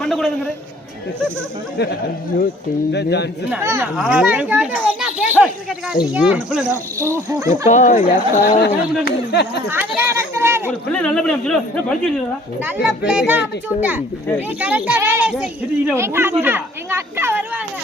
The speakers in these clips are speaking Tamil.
பண்ணக்கூடாதுங்கிற பிள்ளை. ஒரு பிள்ளை நல்ல பிள்ளை நல்ல விட்டேன். எங்க அக்கா, வருவாங்க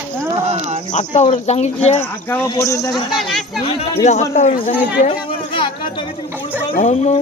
அக்காவோட தங்கச்சி அக்காவை போட்டு. இல்ல அக்காவோட தங்கச்சி ஆமா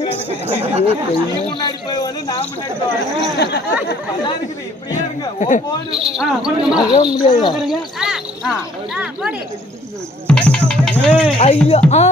ஐயோ ஐயோ ஆ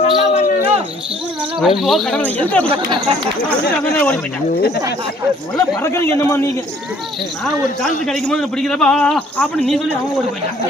நல்லா எந்த ஓடி என்னமா நீங்க நான் ஒரு சான்ஸ் கிடைக்கும் போது பிடிக்கிறப்ப அப்படின்னு நீ சொல்லி அவன் ஓடி போயிட்டான்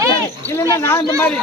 இல்லைன்னா நான் இந்த மாதிரி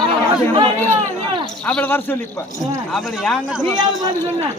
அவளை வர சொல்லி இப்ப. அவளை ஏங்க நீயாவது மாதிரி சொன்ன.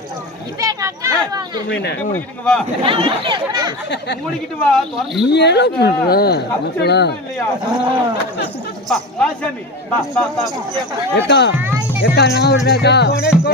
இப்ப எங்க அக்கா வருவாங்க. மூடிக்கிட்டு வா. மூடிக்கிட்டு வா. திறந்து நீ என்ன பண்ற எக்கா எக்கா நான் விடுறேக்கா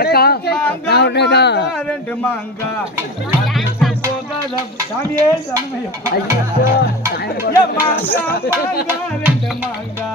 எக்கா. நான் விடுறேக்கா ரெண்டு மாங்கா. சாமியே சாமியே. மாங்கா மாங்கா ரெண்டு மாங்கா.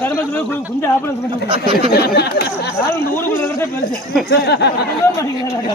தர்மத்துல போய் குஞ்ச ஆப்பரேஷன் பண்ணி நானும் இந்த ஊருக்குள்ள இருக்கிறதே பெருசு அதுதான் மாட்டேங்கிறாங்க.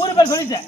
ஊரு பேர் சொல்லிட்டேன்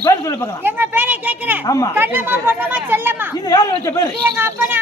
பேர் சொல்லி பார்க்கலாம் எங்க பேரை கேக்குறேன் ஆமா. கண்ணம்மா பொண்ணம்மா செல்லம்மா இது யாரு வச்ச பேரு எங்க அப்பனை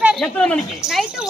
பேர். எத்தனை மணிக்கு?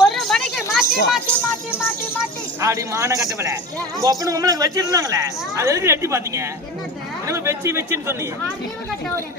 ஒரு மணிக்கு மாத்தி மாத்தி மாத்தி மாத்தி மாத்தி. ஆடி மான கட்டவல. உங்க அப்பனு உங்களுக்கு வச்சிருந்தாங்களே அது எதுக்கு எட்டி பாத்தீங்க என்னது? என்ன வச்சு வச்சுன்னு சொன்னீங்க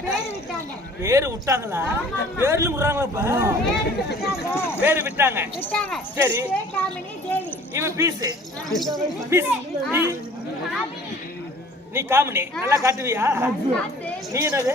பேரு விட்டாங்க. பேரு விட்டாங்களா? பேர்ல விடுறாங்களா பேரு விட்டாங்க. சரி. இவன் பீஸ். பீஸ். நீ. நீ காமினி. நல்லா காட்டுவியா? நீ என்னது?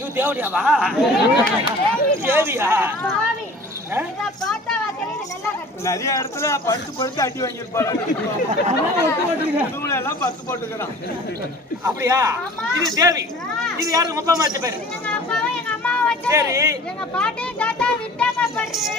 இவன் தேவடியாவா? தேவியா பாவி ஆ? இத பார்த்தா தெரியுது நல்லா கட்டு நிறைய இடத்துல படுத்து படுத்து அடி வாங்கியிருப்பாங்க எல்லாம் பத்து போட்டுக்கிறான் அப்படியா? இது தேவி. இது யாரு? உங்க அப்பா அம்மா பேரு. சரி.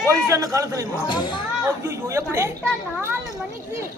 போலீஸ் காலத்துலயுமா ஐயோ எப்படி?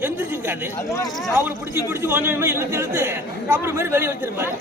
எந்திரிச்சிருக்காது அவரு பிடிச்சி பிடிச்சி ஒன்று இழுத்து இழுத்து அப்புறம் மாரி வெளியே வச்சிருப்பாரு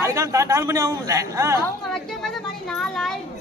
அதுக்கான நாலு மணி ஆகும்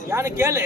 யானு கேளு.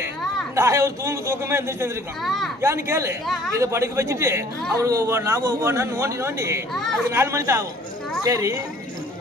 இந்த ஆய ஒரு தூங்கு தூக்கமே எந்திரிச்சு வந்திருக்கான் யானு கேளு. இதை படுக்க வச்சுட்டு அவரு ஒவ்வொரு நாம ஒவ்வொரு நோண்டி நோண்டி அதுக்கு நாலு மணி தான் ஆகும். சரி.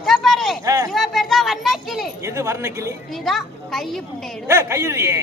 இதோ பாரு. இவன் பேர் தான் எது இதான் கையை ஏ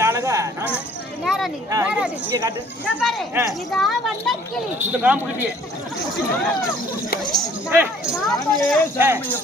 அழகா. நானு. நேரம் நீ ஆ, நேரம் இங்க- நீ. இங்க காட்டு. இதோ பாரு. ஆ. இதான் வண்ணக்கிளி இந்த காம்பு கிட்டியே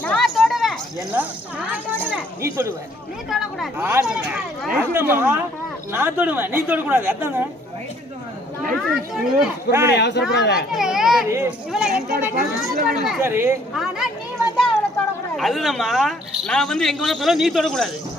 நான் தொடுவேன். என்ன நான் தொடுவேன். நீ தொடுவ. நான் தொடுவேன் நீ தொடக்கூடாது. தொடுவேன். சரி. ஆனா நீ வந்து அவளை தொடக்கூடாது. அதுதாம்மா நான் வந்து எங்க வேணா நீ தொடக்கூடாது. அதான்.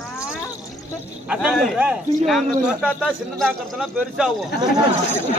நாங்க தொட்டாத்தான் சின்னதாக்குறதெல்லாம் பெருசாகும்.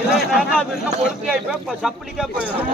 இல்லைனாக்கா அது இன்னும் பொழுத்தியாய் போய் இப்ப சப்பலிக்கா போயிடும்.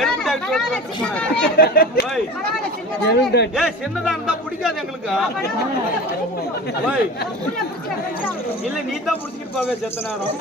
எலும்பு டாக்டர் பரவாயில்ல சின்னதா ஏய் சின்னதா இருந்தா பிடிக்காது எங்களுக்கு. இல்ல நீ தான் புடிச்சிட்டு போக செத்த நேரம்.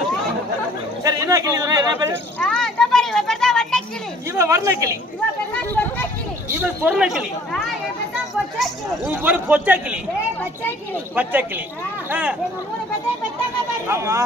சரி என்ன கிளி என்ன பேரு? வண்ணக்கிளி. இவன் வர்ண கிளி இவ பேர் தான் சொர்ணக்கிளி. இவன் சொர்ண பேர் பொச்சக்கிளி. உன் பேரு பொச்சா கிளி ஏய், பச்சைக்கிளி. பச்சை கிளி ஆ, ஆ, எங்க மூணு பேர்த்தையும் பெத்தாங்க பாரு. ஆமா.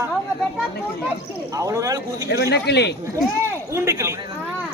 அவ்வளவு நாள் குதிக்கு கிளி ஏய், பூண்டு கிளி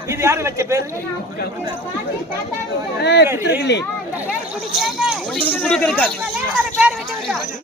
இது யாரு வச்ச பேரு? எங்க பாட்டி